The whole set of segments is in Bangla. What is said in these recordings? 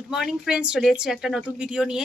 গুড মর্নিং ফ্রেন্ডস চলে এসেছি একটা নতুন ভিডিও নিয়ে।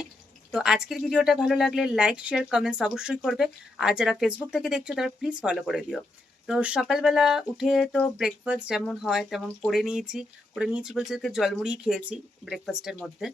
তো আজকের ভিডিওটা ভালো লাগলে লাইক শেয়ার কমেন্টস অবশ্যই করবে। আর যারা ফেসবুক থেকে দেখছ, তারা প্লিজ ফলো করে দিও। তো সকালবেলা উঠে তো ব্রেকফাস্ট যেমন হয়, তেমন করে নিয়েছি। করে নিয়েছি বলছে জলমুড়ি খেয়েছি ব্রেকফাস্টের মধ্যে।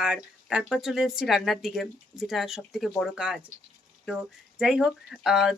আর তারপর চলে এসেছি রান্নার দিকে, যেটা সব থেকে বড় কাজ। তো যাই হোক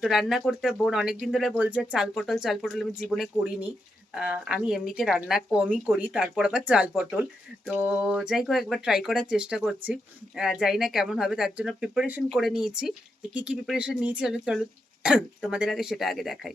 তো রান্না করতে বোন অনেকদিন ধরে বলছে, চাল পটল চাল পটল আমি জীবনে করিনি। আমি এমনিতে রান্না কমই করি, তারপর আবার চাল পটল। তো যাই হোক, একবার ট্রাই করার চেষ্টা করছি। জানি না কেমন হবে, তার জন্য প্রিপারেশন করে নিয়েছি। কি কি প্রিপারেশন নিয়েছি চলো তোমাদের আগে সেটা আগে দেখাই।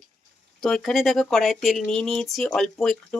তো এখানে দেখো, কড়াইয়ে তেল নিয়ে নিয়েছি, অল্প একটু।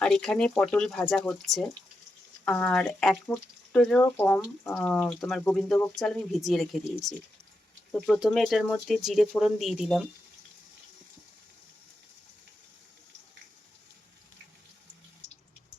আর এখানে পটল ভাজা হচ্ছে। আর এক মুঠেরও কম তোমার গোবিন্দভোগ চাল আমি ভিজিয়ে রেখে দিয়েছি। তো প্রথমে এটার মধ্যে জিরে ফোড়ন দিয়ে দিলাম।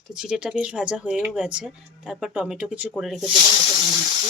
তো জিরেটা বেশ ভাজা হয়েও গেছে। তারপর টমেটো কিছু করে দিয়ে দিচ্ছি।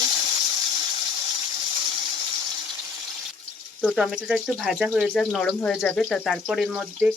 তো টমেটোটা একটু ভাজা হয়ে যাক, নরম হয়ে যাবে। তা তারপর এর মধ্যে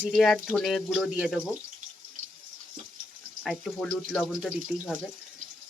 জিরে আর ধনে গুঁড়ো দিয়ে দেবো। আর একটু হলুদ, লবণ তো দিতেই হবে।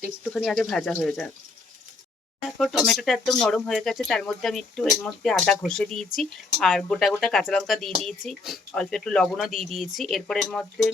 একটুখানি আগে ভাজা হয়ে যাক। তারপর টমেটোটা একদম নরম হয়ে গেছে। তার মধ্যে আমি একটু এর মধ্যে আদা ঘষে দিয়েছি। আর গোটা গোটা কাঁচা লঙ্কা দিয়ে দিয়েছি। অল্প একটু লবণও দিয়ে দিয়েছি। এরপর এর মধ্যে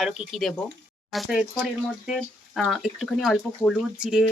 আরও কি কি দেবো? আচ্ছা এরপর এর মধ্যে একটুখানি অল্প হলুদ, জিরে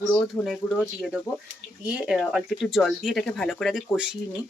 গুঁড়ো, ধনে গুঁড়ো দিয়ে দেবো। দিয়ে অল্প একটু জল দিয়ে এটাকে ভালো করে আগে কষিয়ে নিই।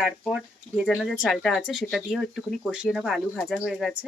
তারপর ভেজানো যে চালটা আছে, সেটা দিয়েও একটুখানি কষিয়ে নেব। আলু ভাজা হয়ে গেছে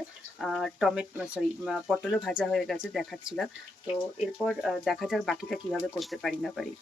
টমেটো সরি পটলও ভাজা হয়ে গেছে, দেখাচ্ছিলাম। তো এরপর দেখা যাক বাকিটা কীভাবে করতে পারি না পারি।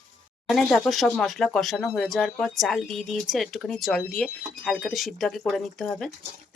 এখানে দেখো, সব মশলা কষানো হয়ে যাওয়ার পর চাল দিয়ে দিয়েছে একটুখানি জল দিয়ে হালকা একটু সিদ্ধ আগে করে নিতে হবে।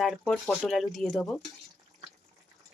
তারপর পটল আলু দিয়ে দেবো।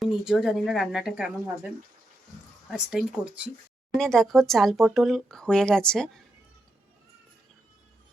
নিজেও জানি না রান্নাটা কেমন হবে। ফার্স্ট টাইম করছি। এখানে দেখো চাল পটল হয়ে গেছে।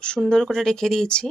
সুন্দর করে রেখে দিয়েছি।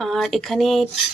আর এখানে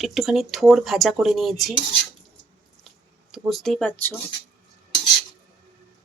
একটুখানি থোর ভাজা করে নিয়েছি। তো বুঝতেই পারছ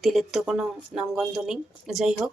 তেলের তো কোনো নামগন্ধ নেই। যাই হোক।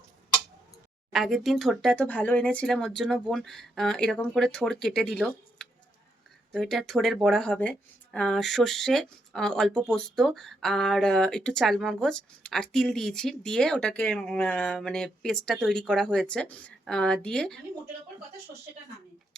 আগের দিন থোরটা এত ভালো এনেছিলাম ওর জন্য বোন এরকম করে থোর কেটে দিল। তো এটা থোড়ের বড়া হবে। সর্ষে অল্প পোস্ত আর একটু চাল মগজ আর তিল দিয়েছি। দিয়ে ওটাকে মানে পেস্টটা তৈরি করা হয়েছে। আহ, দিয়ে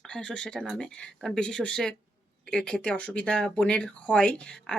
হ্যাঁ সর্ষেটা নামে। কারণ বেশি সর্ষে খেতে অসুবিধা বোনের হয়।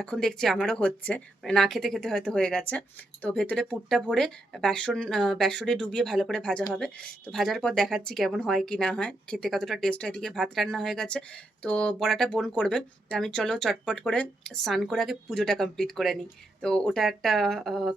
এখন দেখছি আমারও হচ্ছে। মানে না খেতে খেতে হয়তো হয়ে গেছে। তো ভেতরে পুরটা ভরে বেসন বেসনে ডুবিয়ে ভালো করে ভাজা হবে। তো ভাজার পর দেখাচ্ছি কেমন হয় কি না হয়। খেতে কতটা টেস্ট হয়, এদিকে ভাত রান্না হয়ে গেছে। তো বড়াটা বোন করবে। তো আমি চলো চটপট করে স্নান করে আগে পুজোটা কমপ্লিট করে নিই। তো ওটা একটা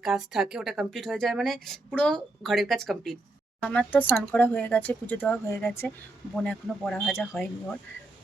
কাজ থাকে। ওটা কমপ্লিট হয়ে যায় মানে পুরো ঘরের কাজ কমপ্লিট আমার তো স্নান করা হয়ে গেছে, পুজো দেওয়া হয়ে গেছে। বোন এখনও বড়া ভাজা হয়নি ওর।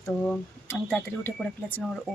তো আমি তাড়াতাড়ি উঠে করে ফেলেছিলাম ওর ও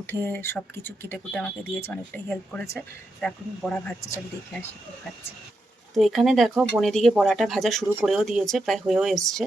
উঠে সব কিছু কেটে কুটে আমাকে দিয়েছে, অনেকটাই হেল্প করেছে। তো এখন বড়া ভাজছে, চল দেখে আসি খাচ্ছে তো এখানে দেখো, বোনের দিকে বড়াটা ভাজা শুরু করেও দিয়েছে, প্রায় হয়েও এসছে।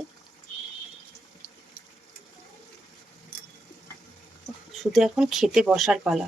শুধু এখন খেতে বসার পালা।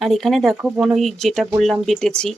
আর এখানে দেখো, বোন ওই যেটা বললাম, বেটেছি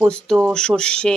পোস্ত, সর্ষে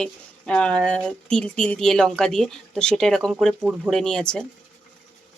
তিল তিল দিয়ে লঙ্কা দিয়ে তো সেটা এরকম করে পুর ভরে নিয়েছে।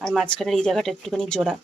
আর মাঝখানের এই জায়গাটা একটুখানি জোড়া।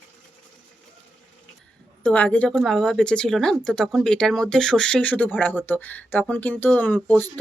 তো আগে যখন মা বাবা বেঁচে ছিল না তো তখন এটার মধ্যে সর্ষেই শুধু ভরা হতো। তখন কিন্তু পোস্ত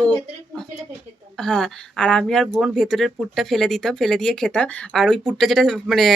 খেতাম। হ্যাঁ আর আমি আর বোন ভেতরের পুরটা ফেলে দিতাম ফেলে দিয়ে খেতাম। আর ওই পুরটা যেটা মানে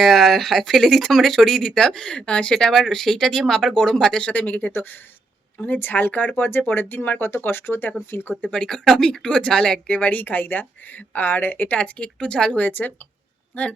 ফেলে দিতাম মানে সরিয়ে দিতাম সেটা আবার সেইটা দিয়ে মা আবার গরম ভাতের সাথে মেখে খেত। মানে ঝাল খাওয়ার পর যে পরের দিন মার কত কষ্ট হতো এখন ফিল করতে পারি, কারণ আমি একটুও ঝাল একেবারেই খাই না। আর এটা আজকে একটু ঝাল হয়েছে। হ্যাঁ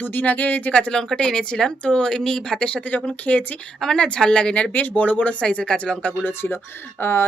দুদিন আগে যে কাঁচা লঙ্কাটা এনেছিলাম, তো এমনি ভাতের সাথে যখন খেয়েছি, আমার না ঝাল লাগেনি আর বেশ বড় বড় সাইজের কাঁচা লঙ্কাগুলো ছিল।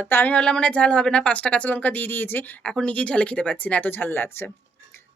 তা আমি ভাবলাম মানে ঝাল হবে না, পাঁচটা কাঁচা লঙ্কা দিয়ে দিয়েছি, এখন নিজেই ঝালে খেতে পারছি না, এত ঝাল লাগছে।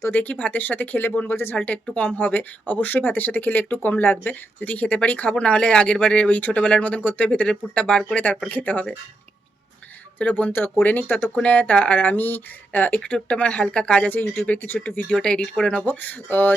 তো দেখি ভাতের সাথে খেলে বোন বলছে ঝালটা একটু কম হবে। অবশ্যই ভাতের সাথে খেলে একটু কম লাগবে। যদি খেতে পারি খাব না হলে আগের বারে ওই ছোটোবেলার মতন করতে হবে, ভেতরের পুরটা বার করে তারপর খেতে হবে। চলো বোন তো করে নিক ততক্ষণে, তা আর আমি একটু একটু আমার হালকা কাজ আছে, ইউটিউবের কিছু একটু ভিডিওটা এডিট করে নেব।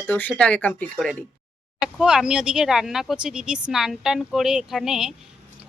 তো সেটা আগে কমপ্লিট করে দিই। দেখো, আমি ওদিকে রান্না করছি, দিদি স্নান টান করে এখানে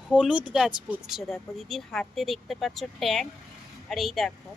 হলুদ গাছ পুঁতছে। দেখো, দিদির হাতে দেখতে পাচ্ছ ট্যাঙ্ক আর এই দেখো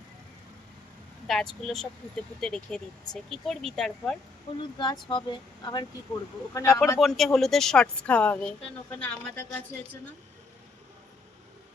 গাছগুলো সব পুঁতে পুঁতে রেখে দিচ্ছে। কি করবি তারপর হলুদ গাছ হবে আবার কি করব? ওখানে তারপর বোনকে হলুদের শর্টস খাওয়াবে। কেন? ওখানে আমাদের গাছ হয়েছে না?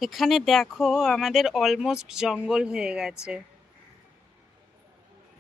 এখানে দেখো আমাদের অলমোস্ট জঙ্গল হয়ে গেছে।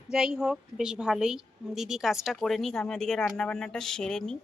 যাই হোক বেশ ভালোই। দিদি কাজটা করে নিক আমি ওদিকে রান্না বান্নাটা সেরে নিই।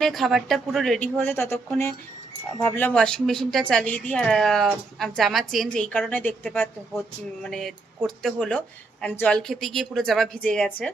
খাবারটা পুরো রেডি হলে ততক্ষণে ভাবলাম ওয়াশিং মেশিনটা চালিয়ে দিই আর জামা চেঞ্জ এই কারণে দেখতে পা মানে করতে হলো। কারণ জল খেতে গিয়ে পুরো জামা ভিজে গেছে।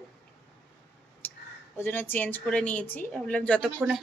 ওই জন্য চেঞ্জ করে নিয়েছি। ভাবলাম যতক্ষণে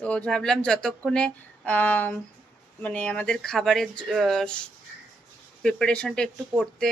তো ভাবলাম যতক্ষণে মানে আমাদের খাবারের প্রিপারেশনটা একটু করতে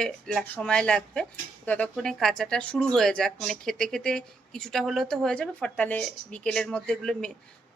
সময় লাগবে। ততক্ষণে কাঁচাটা শুরু হয়ে যাক। মানে খেতে খেতে কিছুটা হলেও তো হয়ে যাবে ফর তাহলে বিকেলের মধ্যে এগুলো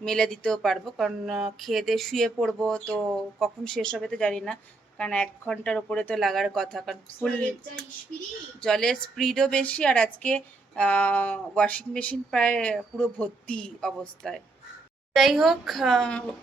মেলে দিতেও পারব। কারণ খেয়ে দিয়ে শুয়ে পড়ব তো কখন শেষ হবে তো জানি না। কারণ এক ঘণ্টার ওপরে তো লাগার কথা। কারণ ফুল জলের স্পিডও বেশি আর আজকে ওয়াশিং মেশিন প্রায় পুরো ভর্তি অবস্থায়। যাই হোক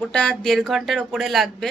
ওটা দেড় ঘণ্টার ওপরে লাগবে।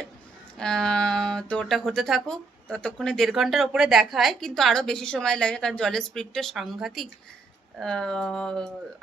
তো ওটা হতে থাকুক। ততক্ষণে দেড় ঘণ্টার ওপরে দেখায়, কিন্তু আরও বেশি সময় লাগে, কারণ জলের স্পিডটা সাংঘাতিক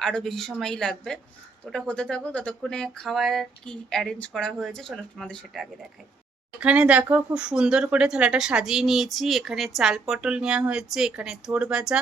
আরও বেশি সময়ই লাগবে। ওটা হতে থাকুক, ততক্ষণে খাওয়ার কি অ্যারেঞ্জ করা হয়েছে, চলো তোমাদের সেটা আগে দেখাই। এখানে দেখো, খুব সুন্দর করে থালাটা সাজিয়ে নিয়েছি। এখানে চাল পটল নেওয়া হয়েছে, এখানে থোর ভাজা,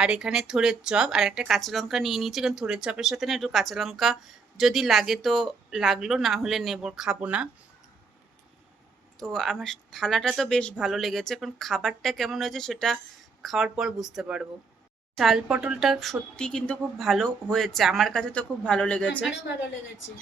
আর এখানে থোরের চপ, আর একটা কাঁচা লঙ্কা নিয়ে নিয়েছি, কারণ থোরের চপের সাথে না একটু কাঁচা লঙ্কা যদি লাগে তো লাগল, না হলে নেব, খাব না। তো আমার থালাটা তো বেশ ভালো লেগেছে। এখন খাবারটা কেমন হয়েছে সেটা খাওয়ার পর বুঝতে পারব। চাল পটলটা সত্যি কিন্তু খুব ভালো হয়েছে। আমার কাছে তো খুব ভালো লেগেছে। ভালো লেগেছে।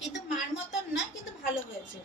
কিন্তু মার মতন না কিন্তু ভালো হয়েছে।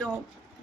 তো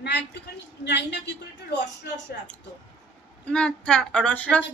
না একটুখানি জানি না কি করে একটু রস রস রাখতো। না রস রস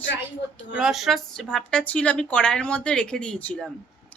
রস রস ভাবটা ছিল আমি কড়াইয়ের মধ্যে রেখে দিয়েছিলাম।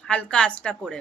হালকা আস্তা করে।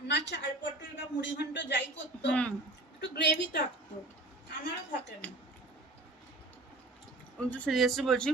না আমার চাল পটল বা মুড়ি ঘন্ট যাই করতো একটু গ্রেভি থাকতো। আমারও থাকে না। কিন্তু সিরিয়াসলি বলছি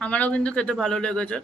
আমারও কিন্তু খেতে ভালো লেগেছে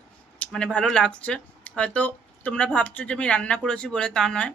মানে ভালো লাগছে। হয়তো তোমরা ভাবছ যে আমি রান্না করেছি বলে তা নয়।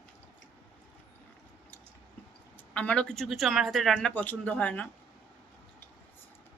আমারও কিছু কিছু আমার হাতের রান্না পছন্দ হয় না।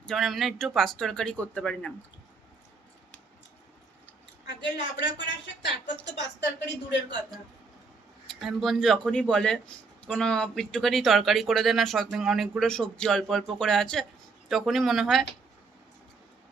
যেমন আমি না একটু পাঁচ তরকারি করতে পারি না। আগে লাবড়া করা আসে তারপর তো পাঁচ তরকারি দূরের কথা। বোন যখনই বলে কোনো একটুখানি তরকারি করে দেয় না সব- অনেকগুলো সবজি অল্প অল্প করে আছে তখনই মনে হয়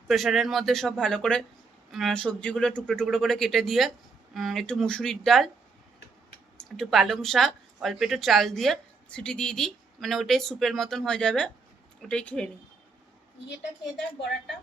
প্রেশারের মধ্যে সব ভালো করে সবজিগুলো টুকরো টুকরো করে কেটে দিয়ে একটু মুসুরির ডাল একটু পালং শাক অল্প একটু চাল দিয়ে সিটি দিয়ে দিই মানে ওটাই স্যুপের মতন হয়ে যাবে ওটাই খেয়ে নিই। ইয়েটা খেয়ে দেয় বড়াটা।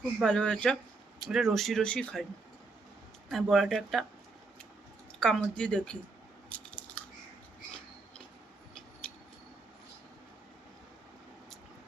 খুব ভালো হয়েছে ওটা রসি রসি খাই। বড়াটা একটা কামড় দিয়ে দেখি।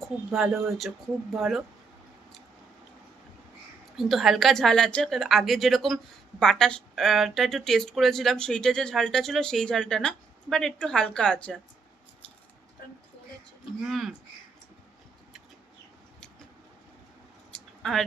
খুব ভালো হয়েছে, খুব ভালো। কিন্তু হালকা ঝাল আছে আগে যেরকম বাটাটা একটু টেস্ট করেছিলাম, সেইটা যে ঝালটা ছিল সেই ঝালটা না বাট একটু হালকা আছে। হুম। আর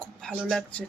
খুব ভালো লাগছে।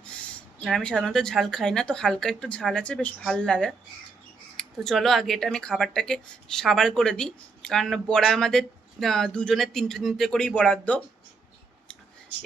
আমি সাধারণত ঝাল খাই না, তো হালকা একটু ঝাল আছে, বেশ ভালো লাগে। তো চলো আগে এটা আমি খাবারটাকে সাবার করে দিই। কারণ বড়া আমাদের দুজনের তিনটে তিনটে করেই বরাদ্দ।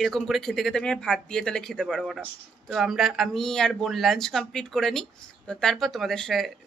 এরকম করে খেতে খেতে আমি ভাত দিয়ে তাহলে খেতে পারব না। তো আমরা, আমি আর বোন লাঞ্চ কমপ্লিট করে নিই। তো তারপর তোমাদের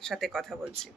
সাথে কথা বলছি।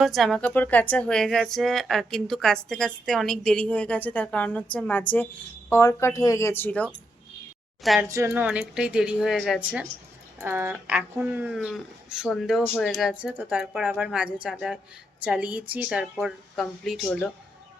জামা কাপড় কাচা হয়ে গেছে কিন্তু কাচতে কাচতে অনেক দেরি হয়ে গেছে। তার কারণ হচ্ছে মাঝে পাওয়ার কাট হয়ে গেছিল। তার জন্য অনেকটাই দেরি হয়ে গেছে। এখন সন্ধেও হয়ে গেছে, তো তারপর আবার মাঝে চালা চালিয়েছি, তারপর কমপ্লিট হলো।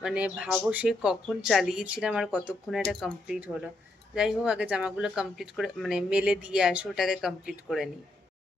মানে ভাবো সে কখন চালিয়েছিলাম আর কতক্ষণে এটা কমপ্লিট হলো। যাই হোক, আগে জামাগুলো কমপ্লিট করে মানে মেলে দিয়ে আসো, ওটাকে কমপ্লিট করে নিই।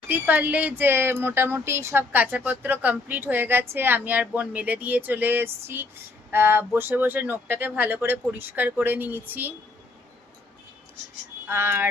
বুঝতেই পারলে যে মোটামুটি সব কাঁচাপত্র কমপ্লিট হয়ে গেছে, আমি আর বোন মেলে দিয়ে চলে এসেছি। বসে বসে নখটাকে ভালো করে পরিষ্কার করে নিয়েছি। আর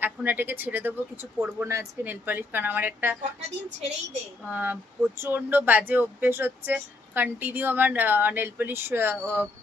এখন এটাকে ছেড়ে দেবো কিছু পরবো না আজকে নেল পালিশ কারণ আমার একটা কটা দিন ছেড়েই দে। আহ, প্রচণ্ড বাজে অভ্যেস হচ্ছে কন্টিনিউ আমার নেল পলিশ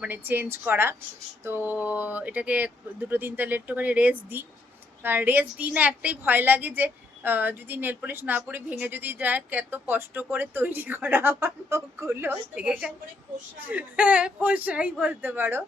মানে চেঞ্জ করা। তো এটাকে দুটো দিন তাহলে একটুখানি রেস্ট দিই। কারণ রেস্ট দিই না একটাই ভয় লাগে যে যদি নেল পলিশ না পরে ভেঙে যদি যায় কত কষ্ট করে তৈরি করা আমার নখগুলো হ্যাঁ, পোষাই বলতে পারো।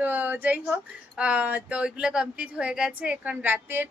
তো যাই হোক আহ, তো ওইগুলো কমপ্লিট হয়ে গেছে। এখন রাতের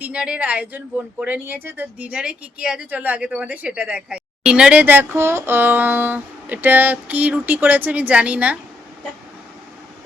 ডিনারের আয়োজন বোন করে নিয়েছে। তো ডিনারে কি কি আছে? চলো আগে তোমাদের সেটা দেখাই। ডিনারে দেখো আহ, এটা কি রুটি করেছে আমি জানি না।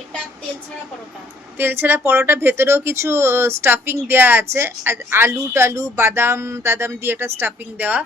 এটা তেল ছাড়া পরোটা। তেল ছাড়া পরোটা ভেতরেও কিছু স্টাফিং দেওয়া আছে। আর আলু টালু বাদাম টাদাম দিয়ে একটা স্টাফিং দেওয়া।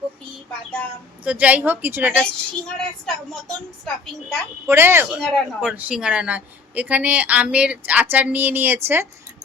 ফুলকপি বাদাম তো যাই হোক কিছুটা একটা মানে সিঙ্গারার মতন স্টাফিংটা করে সিঙ্গারা সিঙ্গারা নয়। এখানে আমের আচার নিয়ে নিয়েছে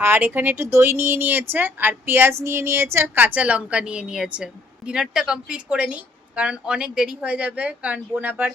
আর এখানে একটু দই নিয়ে নিয়েছে আর পেঁয়াজ নিয়ে নিয়েছে আর কাঁচা লঙ্কা নিয়ে নিয়েছে। ডিনারটা কমপ্লিট করে নিই কারণ অনেক দেরি হয়ে যাবে কারণ বোন আবার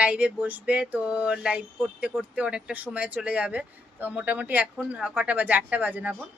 লাইভে বসবে তো লাইভ করতে করতে অনেকটা সময় চলে যাবে। তো মোটামুটি এখন কটা বাজে? আটটা বাজে না বোন?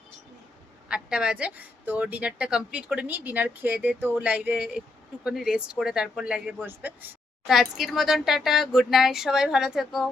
আটটা বাজে। তো ডিনারটা কমপ্লিট করে নিই। ডিনার খেয়ে দে তো লাইভে একটুখানি রেস্ট করে তারপর লাইভে বসবে। তো আজকের মতন টাটা গুড নাইট সবাই ভালো থেকো।